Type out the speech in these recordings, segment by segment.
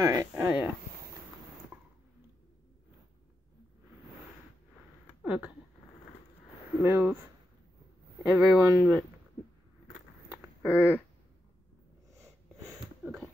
Alright, oh yeah. Okay. Move everyone but her. Okay.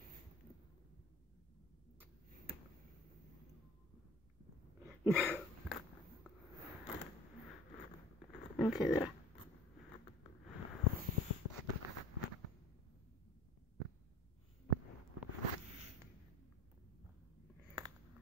okay, there.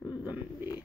Zombie.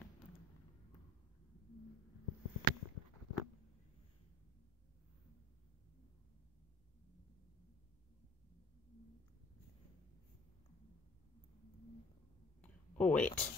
Oh, wait.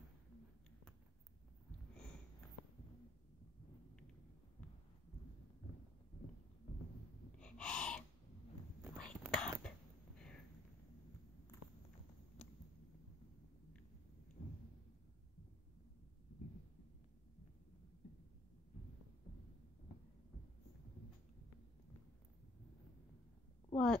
What?